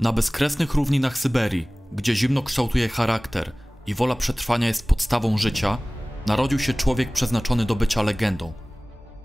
Na bezkresnych równinach Syberii, gdzie zimno kształtuje charakter i wola przetrwania jest podstawą życia, narodził się człowiek przeznaczony do bycia legendą.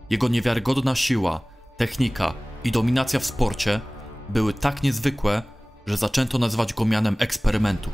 Jego niewiarygodna siła, technika i dominacja w sporcie były tak niezwykłe, że zaczęto nazywać go mianem eksperymentu.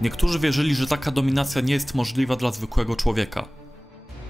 Niektórzy wierzyli, że taka dominacja nie jest możliwa dla zwykłego człowieka.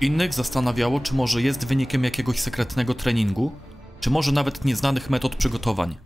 Innych zastanawiało, czy może jest wynikiem jakiegoś sekretnego treningu, czy może nawet nieznanych metod przygotowań.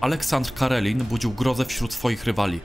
Aleksandr Karelin budził grozę wśród swoich rywali.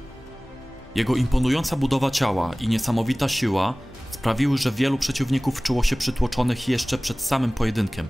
Jego imponująca budowa ciała i niesamowita siła sprawiły, że wielu przeciwników czuło się przytłoczonych jeszcze przed samym pojedynkiem.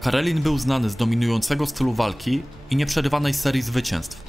Karelin był znany z dominującego stylu walki i nieprzerywanej serii zwycięstw.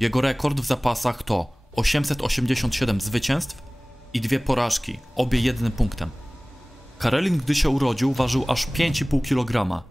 Jego rekord w zapasach to 887 zwycięstw i dwie porażki, obie jednym punktem. Karelin, gdy się urodził, ważył aż 5,5 kg.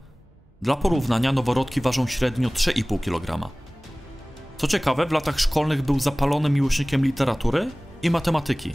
Dla porównania noworodki ważą średnio 3,5 kg. Co ciekawe, w latach szkolnych był zapalonym miłośnikiem literatury i matematyki.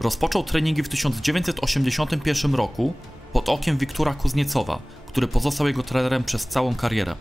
Rozpoczął treningi w 1981 roku pod okiem Wiktora Kuzniecowa, który pozostał jego trenerem przez całą karierę.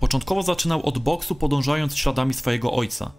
Początkowo zaczynał od boksu, podążając śladami swojego ojca.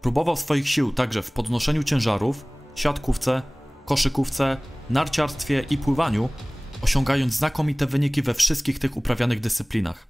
Próbował swoich sił także w podnoszeniu ciężarów, siatkówce, koszykówce, narciarstwie i pływaniu, osiągając znakomite wyniki we wszystkich tych uprawianych dyscyplinach.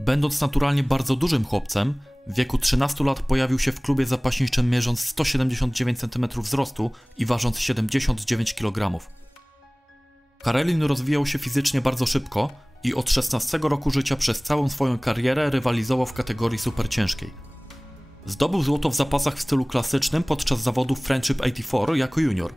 Będąc naturalnie bardzo dużym chłopcem, w wieku 13 lat pojawił się w klubie zapaśniczym mierząc 179 cm wzrostu i ważąc 79 kg. Karelin rozwijał się fizycznie bardzo szybko i od 16 roku życia przez całą swoją karierę rywalizował w kategorii superciężkiej. Zdobył złoto w zapasach w stylu klasycznym podczas zawodów Friendship 84 jako junior.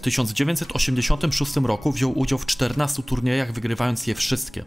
W 1986 roku wziął udział w 14 turniejach, wygrywając je wszystkie.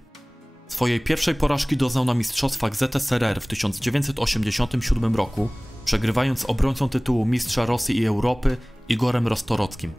Swojej pierwszej porażki doznał na mistrzostwach ZSRR w 1987 roku, przegrywając obrońcą tytułu mistrza Rosji i Europy Igorem Rostorockim.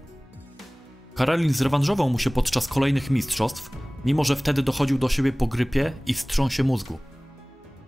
Karelin zrewanżował mu się podczas kolejnych mistrzostw, mimo że wtedy dochodził do siebie po grypie i wstrząsie mózgu.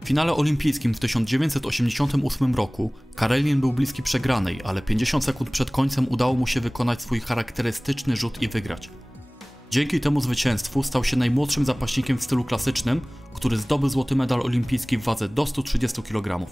W finale olimpijskim w 1988 roku Karelin był bliski przegranej, ale 50 sekund przed końcem udało mu się wykonać swój charakterystyczny rzut i wygrać. Dzięki temu zwycięstwu stał się najmłodszym zapaśnikiem w stylu klasycznym, który zdobył złoty medal olimpijski w wadze do 130 kg.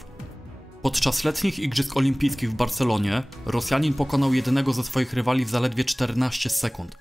Podczas letnich Igrzysk Olimpijskich w Barcelonie Rosjanin pokonał jednego ze swoich rywali w zaledwie 14 sekund.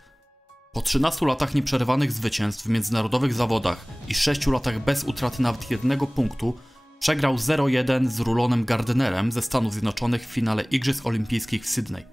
Po 13 latach nieprzerywanych zwycięstw w międzynarodowych zawodach i 6 latach bez utraty nawet jednego punktu, przegrał 0-1 z Rulonem Gardnerem ze Stanów Zjednoczonych w finale Igrzysk Olimpijskich w Sydney.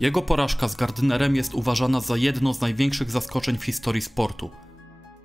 Jego porażka z Gardnerem jest uważana za jedno z największych zaskoczeń w historii sportu.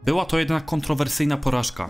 Była to jednak kontrowersyjna porażka.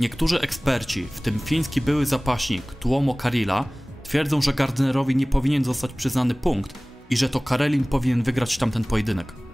Niektórzy eksperci, w tym fiński były zapaśnik Tuomo Karila, twierdzą, że Gardnerowi nie powinien zostać przyznany punkt i że to Karelin powinien wygrać tamten pojedynek.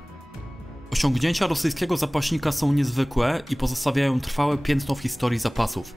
Osiągnięcia rosyjskiego zapaśnika są niezwykłe i pozostawiają trwałe piętno w historii zapasów.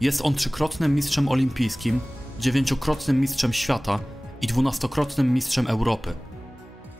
Jest on trzykrotnym mistrzem olimpijskim, dziewięciokrotnym mistrzem świata i dwunastokrotnym mistrzem Europy.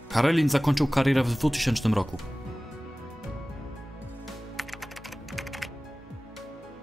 Karelin zakończył karierę w 2000 roku.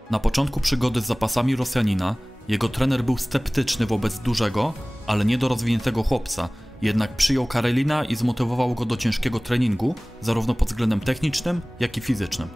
Na początku przygody z zapasami Rosjanina jego trener był sceptyczny wobec dużego, ale niedorozwiniętego chłopca, jednak przyjął Karelina i zmotywował go do ciężkiego treningu, zarówno pod względem technicznym, jak i fizycznym.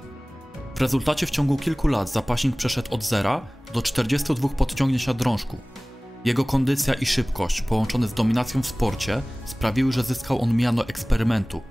W rezultacie w ciągu kilku lat zapaśnik przeszedł od zera do 42 podciągnięć na drążku. Jego kondycja i szybkość, połączone z dominacją w sporcie, sprawiły, że zyskał on miano eksperymentu.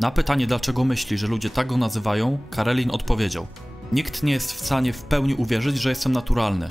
Na pytanie, dlaczego myśli, że ludzie tak go nazywają, Karelin odpowiedział: Nikt nie jest w stanie w pełni uwierzyć, że jestem naturalny.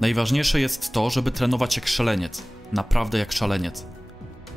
Najważniejsze jest to, żeby trenować jak szaleniec, naprawdę jak szaleniec.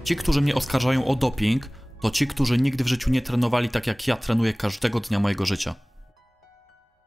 Ci, którzy mnie oskarżają o doping, to ci, którzy nigdy w życiu nie trenowali tak jak ja trenuję każdego dnia mojego życia.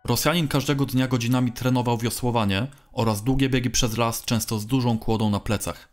Rosjanin każdego dnia godzinami trenował wiosłowanie oraz długie biegi przez las, często z dużą kłodą na plecach.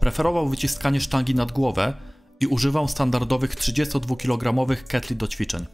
Preferował wyciskanie sztangi nad głowę i używał standardowych 32-kilogramowych ketli do ćwiczeń.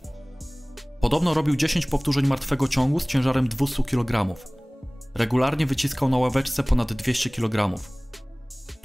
Podobno robił 10 powtórzeń martwego ciągu z ciężarem 200 kg. Regularnie wyciskał na ławeczce ponad 200 kg.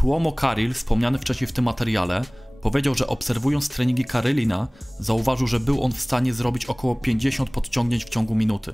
Tuomo Karil, wspomniany wcześniej w tym materiale, powiedział, że obserwując treningi Karylina, zauważył, że był on w stanie zrobić około 50 podciągnięć w ciągu minuty.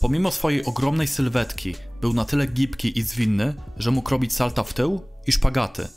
Pomimo swojej ogromnej sylwetki, był na tyle gibki i zwinny, że mógł robić salta w tył i szpagaty.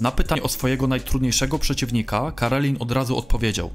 Na pytanie o swojego najtrudniejszego przeciwnika, Karelin od razu odpowiedział: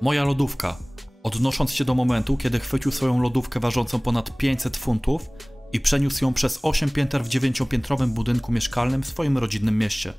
Moja lodówka. odnosząc się do momentu, kiedy chwycił swoją lodówkę ważącą ponad 500 funtów i przeniósł ją przez 8 pięter w dziewięciopiętrowym budynku mieszkalnym w swoim rodzinnym mieście.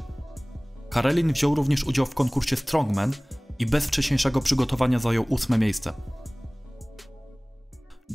Karelin wziął również udział w konkursie Strongman i bez wcześniejszego przygotowania zajął ósme miejsce.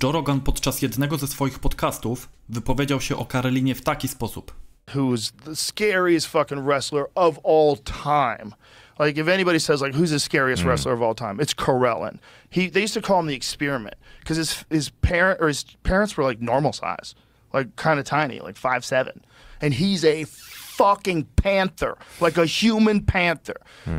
Joe Rogan podczas jednego ze swoich podcastów wypowiedział się o Karelinie w taki sposób. who's the scariest fucking wrestler of all time. Like if anybody says like who's the scariest wrestler of all time, it's Karelin. He they used to call him the experiment because his his parent or his parents were like normal size, like kind of tiny, like five seven, and he's a fucking panther, like a human panther, hmm.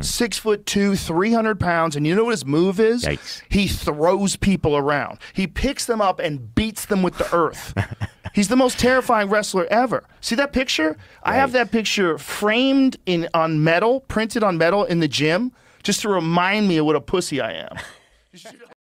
six foot two, three hundred pounds, and you know what his move is? Yikes. He throws people around. He picks them up and beats them with the earth. He's the most terrifying wrestler ever. See that picture? I have that picture framed in on metal, printed on metal in the gym, just to remind me of what a pussy I am.